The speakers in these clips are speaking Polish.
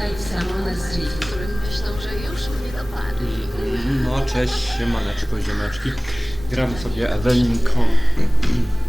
Street. którym myślą, że już mnie dopadli. No cześć, siemaneczko, ziomeczki. Gram sobie Ewelinką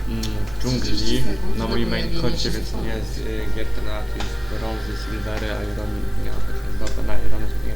w dżungli na moim main koncie, więc nie jest y, gierka na jakieś brązy, silvery, iron, nie, to jest dobra na iron, to nie.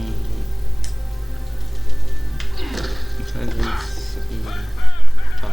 Mm. To jest więc... Mm, a,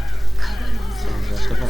są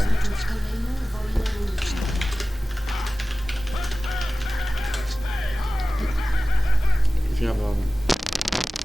Ja mam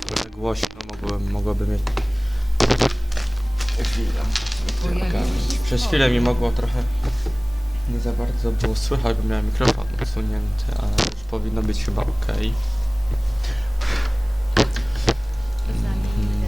trochę głośno, mogłem, mogłoby mieć... Przez chwilę mi mogło trochę nie za bardzo było słychać, bo miałem mikrofon usunięty, ale już powinno być chyba ok.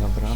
Dobra.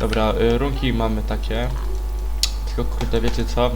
Dobra, y, runki mamy takie. Tylko kurde, wiecie co? Y,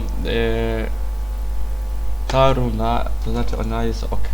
ta runa, to znaczy ona jest ok,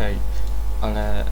ale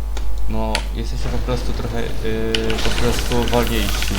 no jesteście po prostu trochę y, po prostu wolniejsi.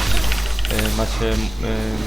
Y, macie y,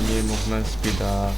mniej movement speeda,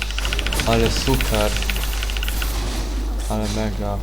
ale super. Ale mega.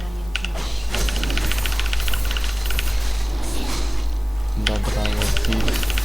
Dobra, jest git.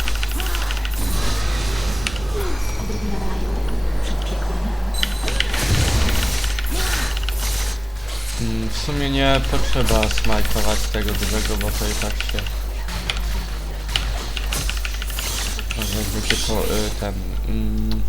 Mm, W sumie nie potrzeba smajtować tego dużego, bo to i tak się... Y, ten... Mm,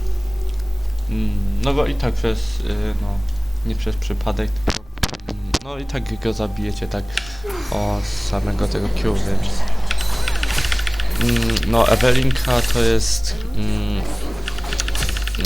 mm, no bo i tak przez... Y, no... Nie przez przypadek, tylko... Mm, no i tak go zabijecie tak o samego tego Q, więc... Mm, no Ewelinka to jest... Mm,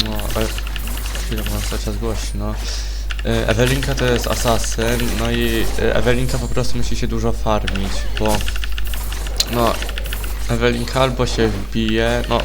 no... E, chwilę, mam czas głośno. E, Ewelinka to jest asasyn, no i Ewelinka po prostu musi się dużo farmić, bo no Ewelinka albo się wbije, no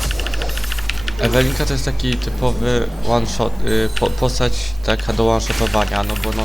Ewelinka to jest taki typowy one shot, y, po, postać taka do one shotowania, no bo no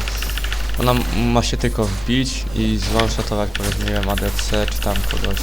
ona ma się tylko wbić i z one shotować powiedzmy nie wiem ADC czy tam kogoś.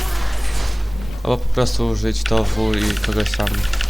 Albo po prostu użyć to W i kogoś tam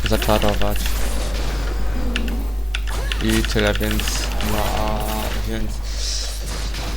zaczarować. I tyle, więc no a więc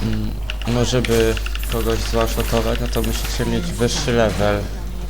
mm, no żeby kogoś złaszotować, no to musicie mieć wyższy level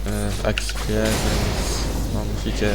w expie, więc no musicie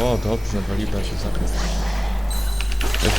o dobrze, Woliber się zabił.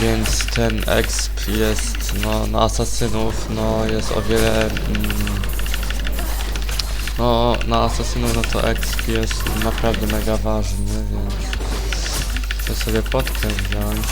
Więc ten exp jest no na asasynów no jest o wiele mm, no na asasynów no to exp jest naprawdę mega ważny, więc chcę sobie podkę wziąć.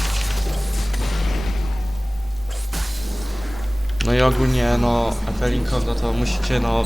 No i ogólnie no Evelinką no to musicie no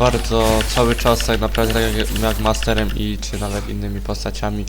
bardzo cały czas tak naprawdę tak jak, jak Masterem i czy nawet innymi postaciami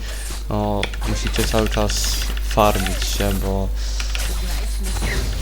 no musicie cały czas farmić się, bo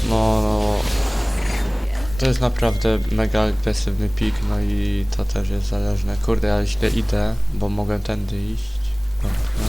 no, no to jest naprawdę mega agresywny pik, no i to też jest zależne. Kurde, ja źle idę, bo mogłem tędy iść. Dobra. Git.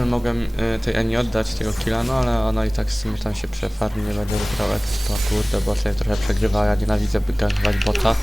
Sumie mogłem y, tej Eni oddać tego killa, no ale ona i tak w sumie tam się przefarmi, nie będę wybrał expa, kurde, bo sobie trochę przegrywa, ja nienawidzę gankować bota,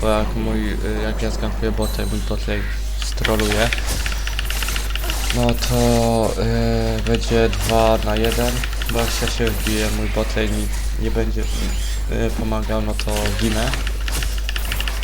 bo jak mój, y, jak ja zgankuję bota i mój botlane stroluje, no to y, będzie 2 na 1, bo jak ja się wbiję, mój botlane mi nie będzie y, pomagał, no to ginę,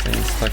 więc tak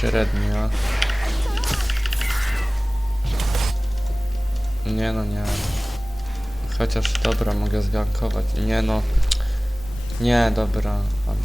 średnio. Nie no nie. Chociaż dobra, mogę zgankować. Nie no. Nie, dobra. ale-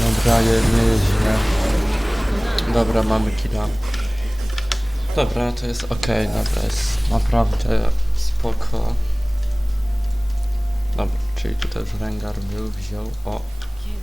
Dobra, nie jest źle. Dobra, mamy killa. Dobra, to jest ok, dobra, jest naprawdę spoko. Dobra, czyli tutaj już Rengar był, wziął, o,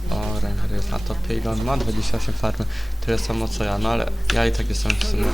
o, Rengar jest na topie, ile on ma? 28 farmy, tyle samo co ja, no ale ja i tak jestem w sumie,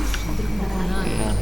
no.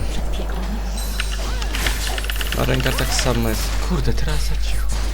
No Rengar tak samo jest, kurde, teraz cicho.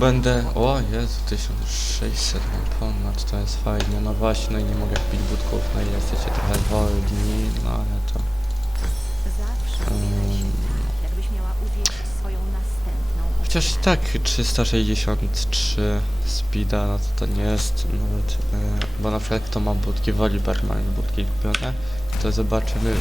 Będę... O Jezu, 1600 mam ponad, to jest fajnie. No właśnie, no i nie mogę wbić budków, no i jesteście trochę wolni, no ale to... Mm. um. Chociaż i tak 363 speeda, no to to nie jest nawet... e, bo na przykład kto ma budki, Woliber ma budki kupione, to zobaczymy,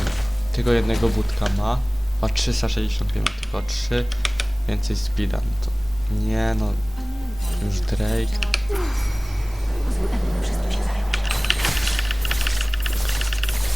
tego jednego budka ma, ma 365, ma tylko 3 więcej speeda, no to... Nie no, już Drake...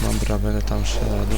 Dobra, będę tam szedł.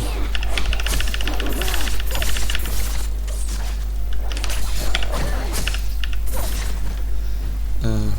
Ym,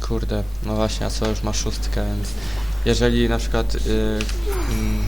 Kurde, no właśnie, a co już ma szóstkę, więc jeżeli na przykład y, mm,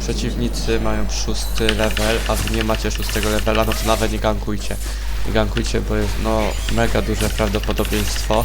przeciwnicy mają szósty level, a wy nie macie szóstego levela, no to nawet nie gankujcie. Gankujcie, bo jest no mega duże prawdopodobieństwo.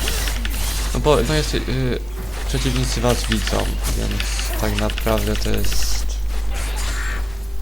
No bo no jest, y, przeciwnicy was widzą, więc tak naprawdę to jest...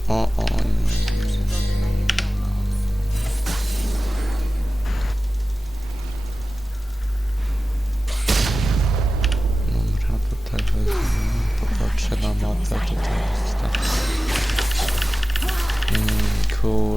O, o, nie.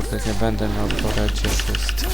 Kurde, nie będę miał po recie szóstki.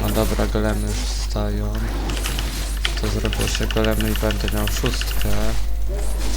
No dobra, golemy już wstają. To zrobię jeszcze golemy i będę miał szóstkę.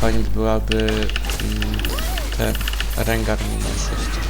Fajnie by byłaby mm, ten Rengar nie miał szóstki.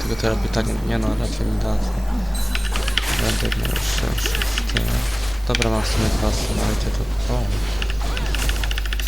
Tylko teraz pytanie, nie no, raczej mi dadzą. Będę miał jeszcze szóstkę. Dobra, mam w sumie dwa smajty, to... O!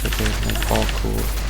Sobie jedną... O kur...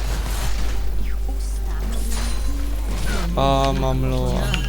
na ten temat?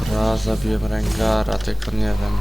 Dobra, zabiłem Rengara, tylko nie wiem.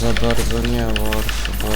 Za bardzo nie Wars, bo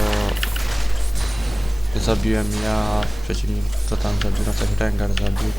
zabiłem ja, przeciwnik to tam zabił, no też Rengar zabił.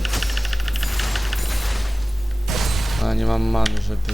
Ale nie mam many, żeby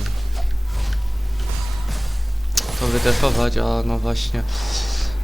to wydefować, a no właśnie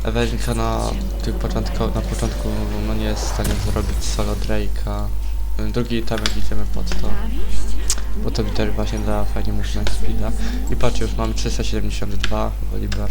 Ewelinka na tych początku, na początku no nie jest w stanie zrobić solo Drake'a. Drugi etamek idziemy pod to. Bo to widać właśnie da fajnie movement speeda. I patrzcie, już mamy 372 Wolibar.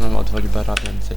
Mamy od Wolibera więcej.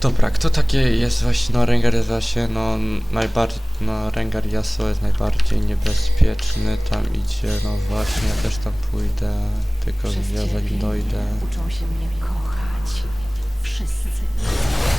Dobra, kto takie jest właśnie, no Rengar jest właśnie, no najbardziej, no Rengar Yasuo jest najbardziej niebezpieczny, tam idzie, no właśnie, ja też tam pójdę, tylko Przez ja zanim cierpienie dojdę. Uczą się mnie kochać. Wszyscy.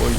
Oj,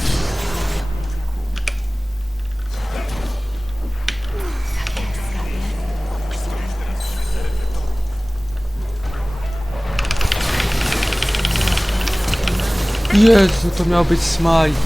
Jezu, to miał być smite,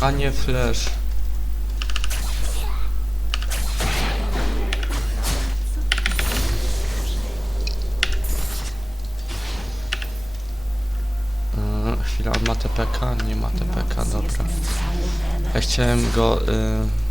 a nie flash. Yy, chwila, on ma TPK? Nie ma TPK, dobra. Ja chciałem go, y,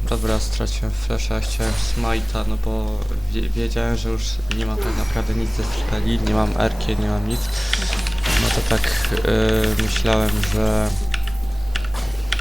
dobra, straciłem flasha, chciałem smite'a, no bo wie, wiedziałem, że już nie mam tak naprawdę nic ze speli, nie mam erkie, nie mam nic. No to tak y, myślałem, że...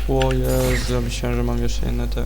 O Jezu, ja myślałem, że mam jeszcze inne te...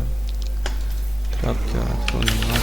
Trapki, ale tu nie ma.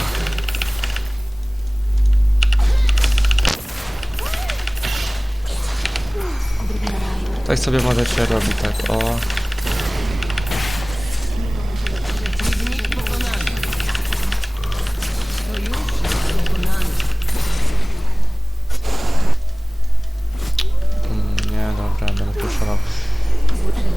Tak sobie możecie robić, tak, o.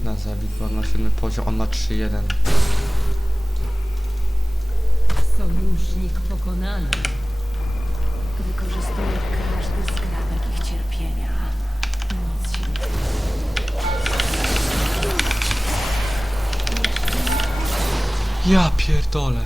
Dina zabić, bo on ma siódmy poziom, on ma 3-1. Sojusznik pokonany. Wykorzystuje każdy skrawek ich cierpienia. Nic się nie Ja pierdolę.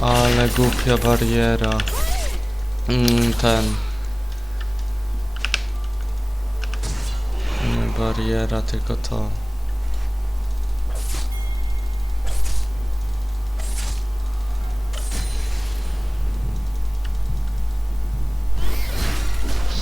Ale głupia bariera. Mm, ten... Nie bariera, tylko to.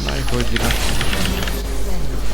No i.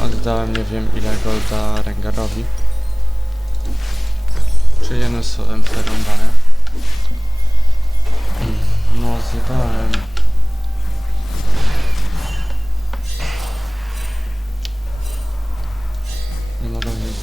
Oddałem nie wiem ile golda Rengarowi. Czy jedno słowem przerąbane? No, zjebałem.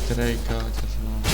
Drake'a, chociaż no...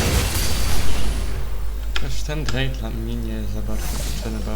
Też ten Drake dla mnie nie za bardzo potrzebny, bo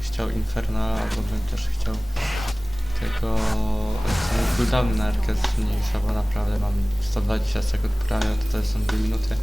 chciał Infernala, albo bym też chciał tego... Cooldown na Erkę zmniejsza, bo naprawdę mam 120 sekund prawie, to to są 2 minuty.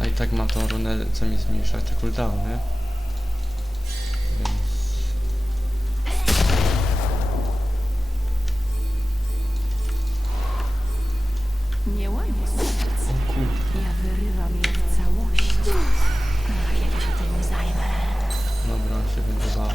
A i tak mam tą runę, co mi zmniejsza te cooldowny. Się będzie bał.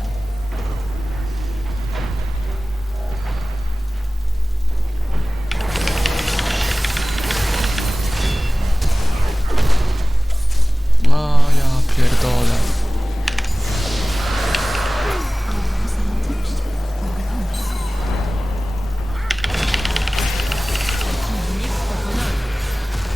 O, ja pierdolę.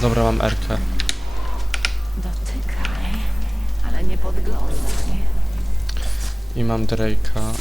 Dobra, mam Erkę. I mam Drake'a.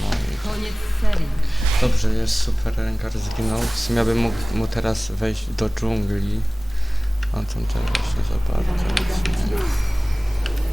No i. Dobrze, jest super, Rengar zginął. W sumie ja bym mógł mu teraz wejść do dżungli. A tam też właśnie za bardzo.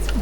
Co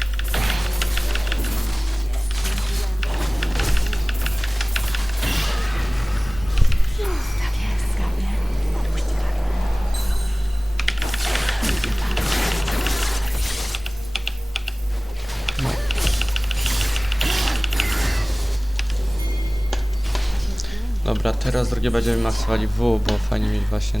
teraz drugie będziemy maksowali W, bo fajnie mieć właśnie...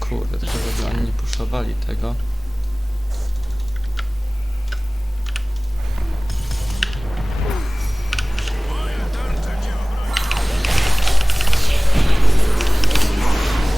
Kurde, tylko żeby oni nie puszowali tego.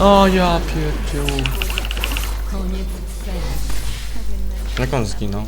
O ja pierdziu. Jak on zginął?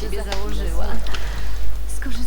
Siebie założyła.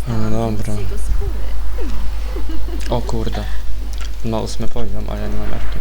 No dobra. Z jego skóry. O kurde. Ma ósmy poziom, a ja nie mam erki.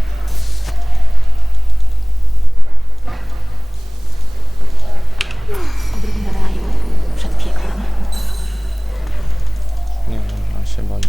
Nie wiem, on się. Mm,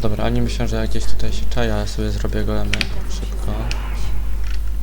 Dobra, oni myślą, że ja gdzieś tutaj się czaję, a ja sobie zrobię golemy. Szybko.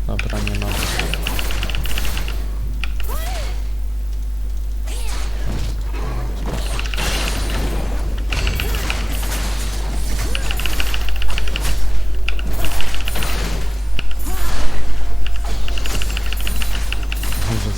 Dobra, nie mam.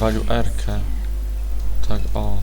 On wywalił Erkę. Tak, o.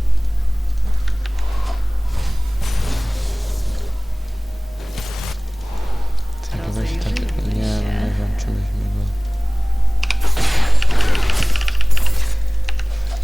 Tak, weź tak, nie, no nie wiem, czy myśmy go...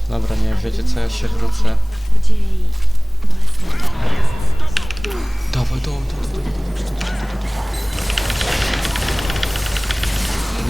Dobra, nie, wiecie co, ja się wrócę. Dawaj, do, do, do.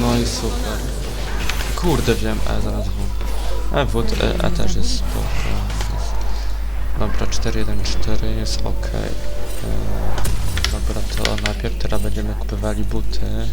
No i super. Kurde, wiem, E zaraz W. E, W, e, też jest spoko. Dobra, 4-1-4 jest ok. E, dobra, to najpierw teraz będziemy kupywali buty.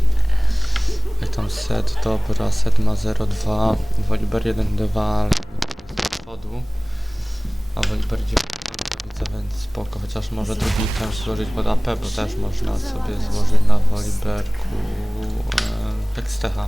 Jak tam set, dobra, set ma 0,2, Woliber 1,2, ale z przodu. A Woliber 9 widzę, więc spoko, chociaż może drugi item złożyć pod AP, bo też można sobie złożyć na Woliberku e, Hextecha.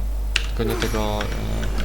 Tylko nie tego, e,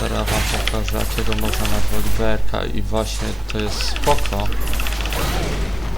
teraz wam pokażę jakiego można na Woliberka i właśnie to jest spoko.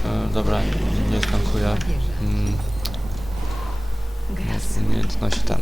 E, dobra, nie zgankuję. Mm, umiejętność ten.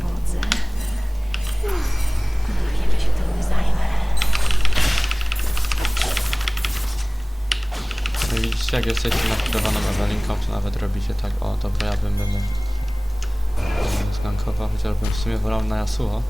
No widzicie, jak jesteście nakierowaną Ewelinką, to nawet robicie tak, o dobra, ja bym bym flankowa, chociażbym w sumie wolał na Yasuo.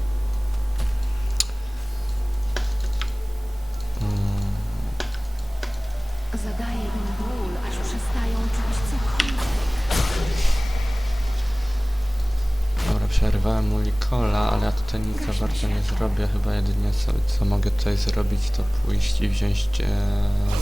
Bardzo nie zrobię. Chyba jedynie co, co mogę tutaj zrobić, to pójść i wziąć e,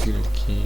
wilki.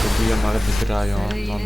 Próbują, ale wygrają. No.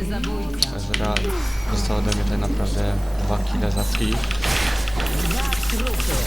Ezra dostał ode mnie tak naprawdę dwa kile za free.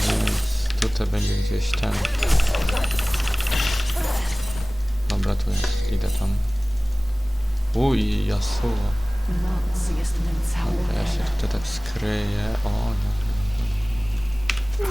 Więc tutaj będzie gdzieś ten. Dobra, tu jest. Idę tam. Uj, Yasuo. Noc jest tym całym. Dobra, ja się tutaj tak skryję. O, no. Co na?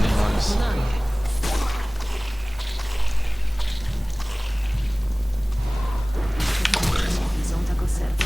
No i super. Widzą tego serca.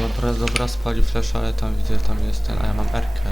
Dobra, dobra, spali flash, ale tam widzę, tam jest ten, a ja mam Rkę.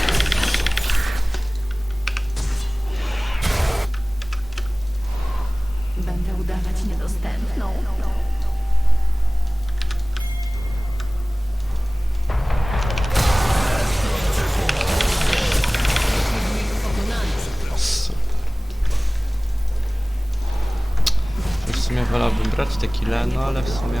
Kile, no ale w sumie...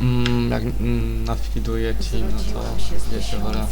Mm, jak mm, nafiduję ci, no to wiecie, wolę...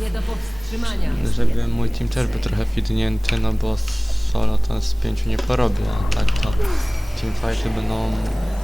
Nie do powstrzymania. Żeby mój team też był trochę fidnięty, no bo solo to z pięciu nie porobię, a tak to teamfighty będą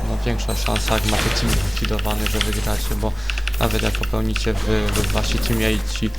no, większa szansa, jak macie team fidowany, że wygracie, bo nawet jak popełnicie wy, wy wasi teammateci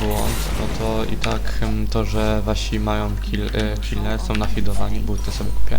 błąd, no to i tak em, to, że wasi mają kill, y, kille, są nafidowani, buty sobie kupię,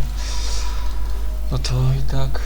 no to i tak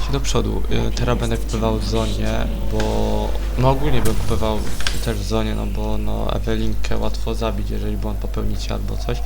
y, się do przodu. Y, teraz będę kupował w zonie, bo no ogólnie bym kupował też w zonie, no bo no Ewelinkę łatwo zabić, jeżeli błąd popełnicie albo coś.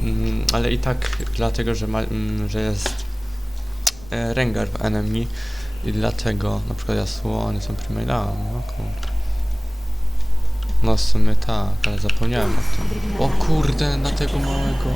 Mm, ale i tak dlatego, że, ma, mm, że jest e, Rengar w enemy i dlatego na przykład Yasuo, oni są prime no kurde. No w sumie tak, ale zapomniałem o tym. O kurde, na tego małego.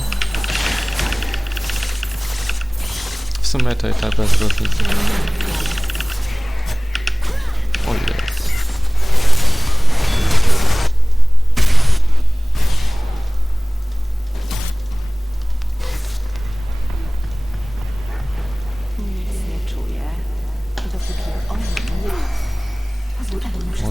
W sumie to i tak bez różnicy.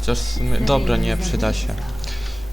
Chociaż sumie... Dobra, nie, przyda się.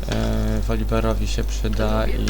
E, Woliberowi się przyda i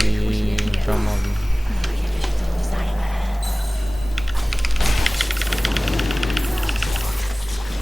zajmę.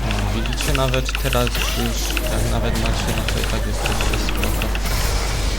O, widzicie, nawet teraz już, jak nawet macie, no to i tak jesteście spoko.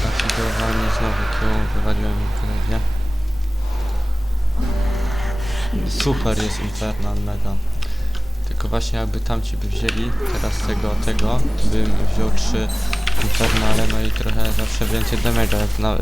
Nafigurowani znowu tu wywaliłem kolegę. Super jest Infernal mega. Tylko właśnie jakby tamci by wzięli teraz tego, tego, bym wziął trzy Infernale, no i trochę zawsze więcej damage'a, jak na, y,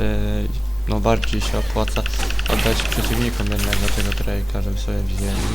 no bardziej się opłaca oddać przeciwnikom jednego tego Drake'a, żeby sobie wzięli.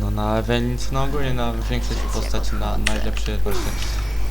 No na Evelync, no ogólnie na większość postaci na najlepszy jest właśnie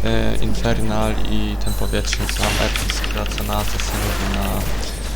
e, Infernal i ten powietrzny, co mam Epic skraca na Asasynów i na...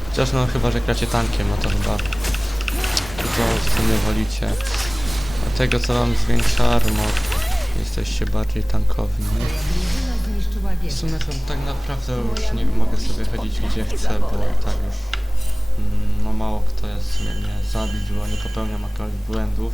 Chociaż no chyba, że gracie tankiem, no to chyba to w sumie wolicie tego co wam zwiększa armor. Jesteście bardziej tankowni. W sumie to tak naprawdę już nie mogę sobie chodzić gdzie chcę, bo tak już mm, no mało kto jest mnie zabić, bo nie popełniam akurat błędów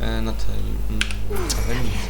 e, na tej mm, awennicy.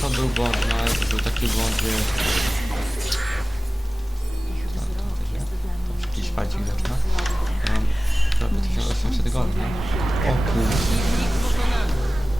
To był błąd, no był taki błąd, że jakiś fajcik zaczyna pół.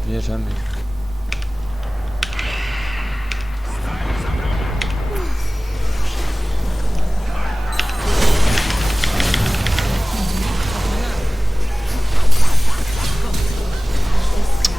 Bierzemy ich.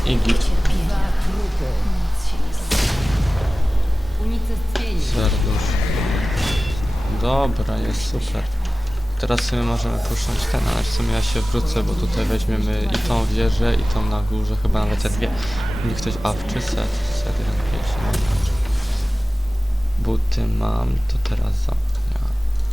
I git. Unicestwienie. Serdusz. Dobra, jest super. Teraz sobie możemy puszczać ten, ale w sumie ja się wrócę, bo tutaj weźmiemy i tą wieżę, i tą na górze, chyba nawet te dwie. Niech ktoś, a czy set, set 1, 5, no. Buty mam, to teraz zapnia,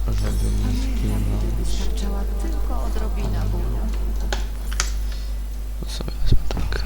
żeby nie zginąć. Wystarczała tylko odrobina bólu. To sobie wezmę tak.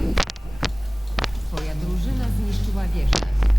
Twoja drużyna zniszczyła wieżę.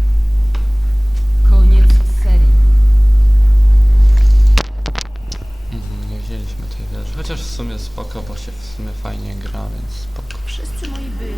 Wzięliśmy tej wieży, chociaż w sumie spoko, bo się w sumie fajnie gra, więc spoko. Wszyscy moi byli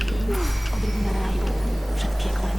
odrobinę raju przed piekłem.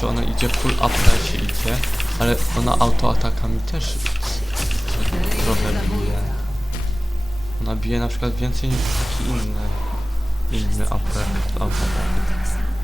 Że ona idzie full update'cie idzie, ale ona autoatakami też trochę bije. Ona bije na przykład więcej niż taki inny, inny atak. atak.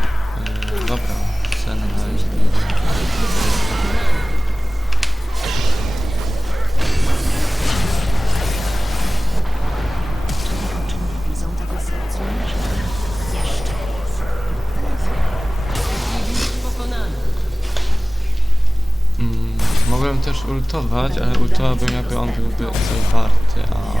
Ultować, ale ultowałbym jakby on byłby. On on.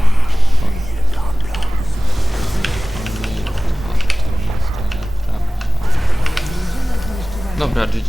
Dobra, GG,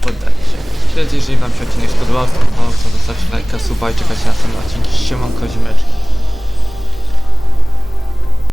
poddajcie się. Więc jeżeli wam się odcinek spodobał, to zostawcie lajka, suba i czekajcie na następne odcinki. Siemanko, ziomeczki.